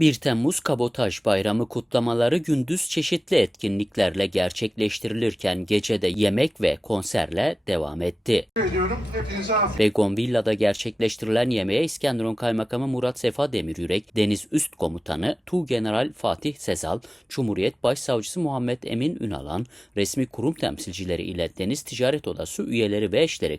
1 Temmuz Kabotaj Bayramı kutlamaları gündüz çeşitli etkinliklerle gerçekleştirilirken gecede yemek ve konserle devam etti. ediyorum. Hepinize afiyet. Regon Villa'da gerçekleştirilen yemeğe İskenderun Kaymakamı Murat Sefa Demiryürek, Deniz Üst Komutanı Tuğgeneral Fatih Sezal, Cumhuriyet Başsavcısı Muhammed Emin Ünalan, resmi kurum temsilcileri ile Deniz Ticaret Odası üyeleri ve eşleri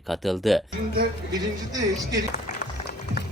katıldı. Şimdi birinci Geri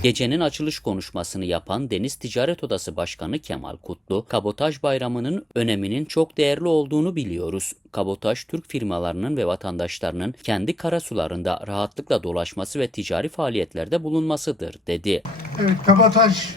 Gecenin açılış konuşmasını yapan Deniz Ticaret Odası Başkanı Kemal Kutlu, Kabotaj Bayramı'nın öneminin çok değerli olduğunu biliyoruz. Kabotaj, Türk firmalarının ve vatandaşlarının kendi karasularında rahatlıkla dolaşması ve ticari faaliyetlerde bulunmasıdır, dedi. Evet, kabotaj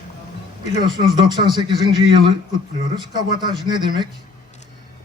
biliyorsunuz 98. yılı kutluyoruz. Kabotaj ne demek?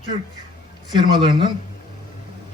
Türk firmalarının,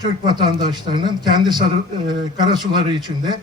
Türk vatandaşlarının kendi sarı, e, karasuları içinde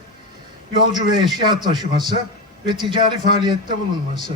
yolcu ve eşya taşıması ve ticari faaliyette bulunması.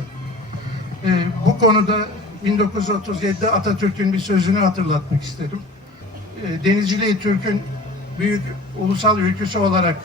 E, bu konuda 1937'de Atatürk'ün bir sözünü hatırlatmak isterim. E, denizciliği Türk'ün büyük ulusal ülküsü olarak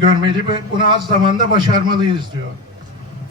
görmeli ve bunu az zamanda başarmalıyız diyor.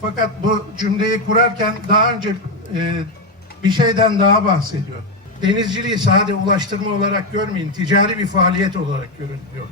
Fakat bu cümleyi kurarken daha önce e, bir şeyden daha bahsediyor. Denizciliği sadece ulaştırma olarak görmeyin, ticari bir faaliyet olarak görün diyor.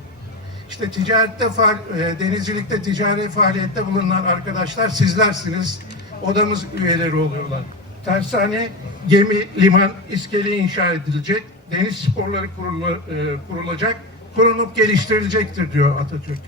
İşte ticarette, e, denizcilikte ticari faaliyette bulunan arkadaşlar sizlersiniz. Odamız üyeleri oluyorlar. Tersane, gemi, liman, iskele inşa edilecek. Deniz sporları kurulu- e, kurulacak, kurunup geliştirilecektir diyor Atatürk.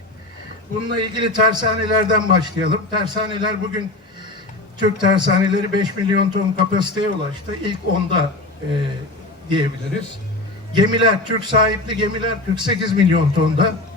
Bununla ilgili tersanelerden başlayalım. Tersaneler bugün Türk tersaneleri 5 milyon ton kapasiteye ulaştı. İlk onda e, diyebiliriz. Gemiler, Türk sahipli gemiler 48 milyon tonda.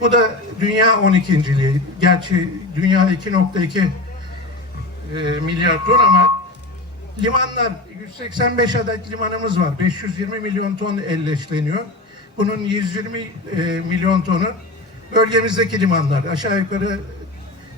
Bu da dünya 12.liği. Gerçi dünya 2.2 e, milyar ton ama limanlar 185 adet limanımız var. 520 milyon ton elleşleniyor. Bunun 120 e, milyon tonu bölgemizdeki limanlar. Aşağı yukarı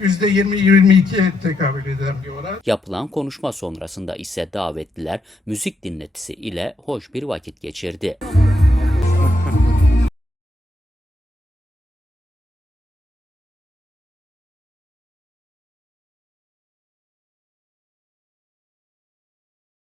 yüzde 20-22'ye tekabül eden bir oran. Yapılan konuşma sonrasında ise davetliler müzik dinletisi ile hoş bir vakit geçirdi.